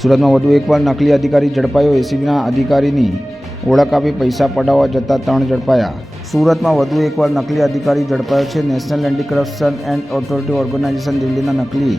સુરતમાં વધુ એકવાર નકલી અધિકારી ઝડપાયો. એસીબીના અધિકારીની ઓળખ આપી પૈસા પડાવવા જતા ત્રણ ઝડપાયા. સુરતમાં વધુ એકવાર નકલી અધિકારી ઝડપાયો છે. National anti corruption and authority organisation દિલ્હીના નકલી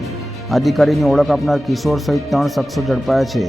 અધિકારીની ઓળખ આપનાર કિશોર સહિત ત્રણ શખ્સો ઝડપાયા છે.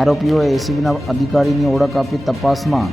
આરોપીઓએ એસીબીના અધિકારીની ઓળખ આપી તપાસમાં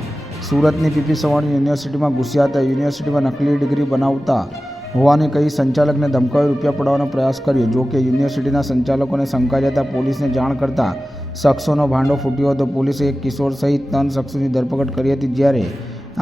સુરતની પીપી સવાણી યુનિવર્સિટીમાં ઘૂસ્યા હતા. યુનિવર્સિટીમાં નકલી ડિગ્રી બનાવતા હોવાની કહી સંચાલકને ધમકાવી રૂપિયા પડાવવાનો પ્રયાસ કર્યો. જો કે યુનિવર્સિટીના સંચાલકોને શંકાઈ પોલીસને જાણ કરતાં શખ્સોનો ભાંડો ફૂટ્યો હતો. પોલીસે એક કિશોર સહિત ત્રણ શખ્સોની ધરપકડ કરી હતી, જ્યારે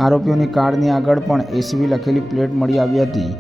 આરોપીઓની કારની આગળ પણ એસીબી લખેલી પ્લેટ મળી આવી હતી.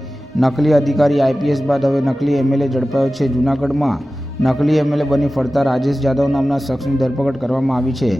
નકલી અધિકારી આઈપીએસ બાદ હવે નકલી એમએલએ ઝડપાયો છે. જૂનાગઢમાં નકલી એમએલએ બની ફરતા રાજેશ જાદવ નામના શખ્સની ધરપકડ કરવામાં આવી છે.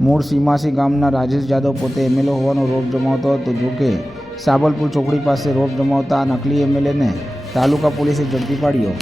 મૂળ સીમાસી ગામના રાજેશ જાદવ પોતે એમએલએ હોવાનો રોપ જમાવતો હતો. જોકે સાબલપુર ચોકડી પાસે રોપ જમાવતા નકલી એમએલએને તાલુકા પોલીસે ઝડપી પાડ્યો.